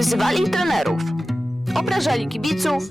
Wyzywali trenerów, obrażali kibiców,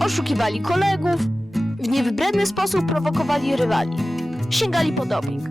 oszukiwali kolegów, w niewybredny sposób prowokowali rywali, sięgali po doping.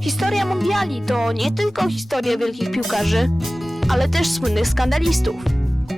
Historia mundiali to nie tylko historia wielkich piłkarzy, ale też słynnych skandalistów.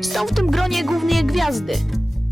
Są w tym gronie głównie gwiazdy,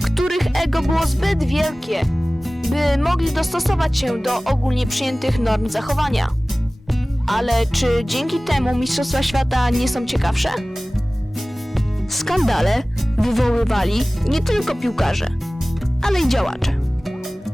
których ego było zbyt wielkie, by mogli dostosować się do ogólnie przyjętych norm zachowania. Ale czy dzięki temu Mistrzostwa Świata nie są ciekawsze? Skandale wywoływali nie tylko piłkarze, ale i działacze.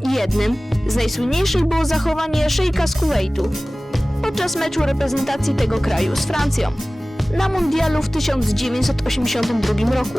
Jednym z najsłynniejszych było zachowanie szejka z Kuwejtu podczas meczu reprezentacji tego kraju z Francją na mundialu w 1982 roku.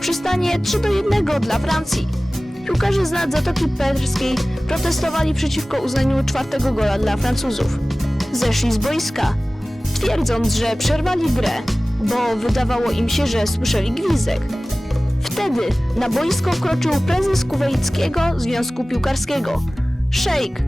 Przy stanie 3 do 1 dla Francji. Piłkarze z nad Zatoki Perskiej protestowali przeciwko uznaniu czwartego gola dla Francuzów. Zeszli z boiska, twierdząc, że przerwali grę, bo wydawało im się, że słyszeli gwizdek. Wtedy na boisko wkroczył prezes kuwejckiego Związku Piłkarskiego, szejk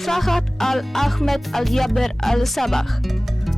Fahad al-Ahmed al-Jaber al-Sabah,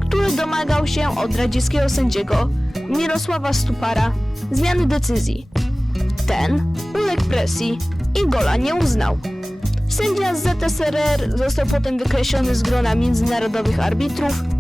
który domagał się od radzieckiego sędziego Mirosława Stupara zmiany decyzji. Ten uległ presji i gola nie uznał. Sędzia z ZSRR został potem wykreślony z grona międzynarodowych arbitrów.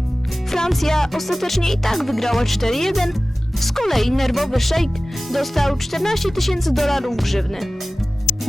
Francja ostatecznie i tak wygrała 4-1, z kolei nerwowy szejk dostał 14 tysięcy dolarów grzywny.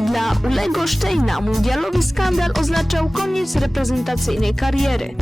Dla Ulego Steina mundialowy skandal oznaczał koniec reprezentacyjnej kariery.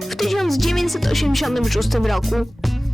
W 1986 roku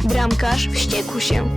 bramkarz wściekł się,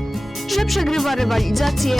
że przegrywa rywalizację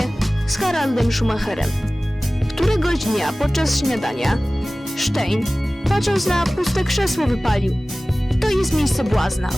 z Haraldem Schumacherem. Któregoś dnia podczas śniadania Stein, patrząc na puste krzesło, wypalił. To jest miejsce błazna.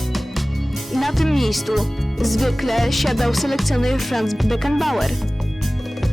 Na tym miejscu zwykle siadał selekcjoner Franz Beckenbauer.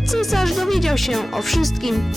Cesarz dowiedział się o wszystkim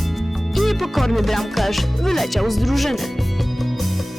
i niepokorny bramkarz wyleciał z drużyny.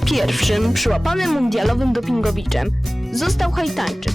Pierwszym przyłapanym mundialowym dopingowiczem został Haitańczyk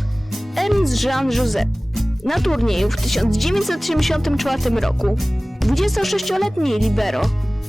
Ernst Jean Joseph. Na turnieju w 1974 roku 26-letni libero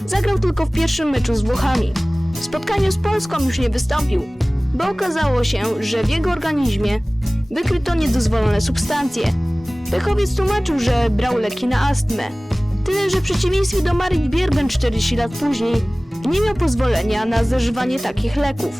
zagrał tylko w pierwszym meczu z Włochami. W spotkaniu z Polską już nie wystąpił, bo okazało się, że w jego organizmie wykryto niedozwolone substancje. Pechowiec tłumaczył, że brał leki na astmę. Tyle, że w przeciwieństwie do Marii Bierben 40 lat później nie miał pozwolenia na zażywanie takich leków.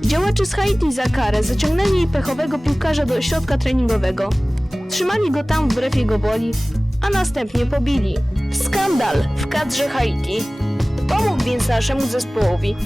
Działacze z Haiti za karę zaciągnęli pechowego piłkarza do ośrodka treningowego. Trzymali go tam wbrew jego woli, a następnie pobili. Skandal w kadrze Haiti pomógł więc naszemu zespołowi,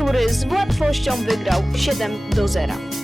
który z łatwością wygrał 7 do 0.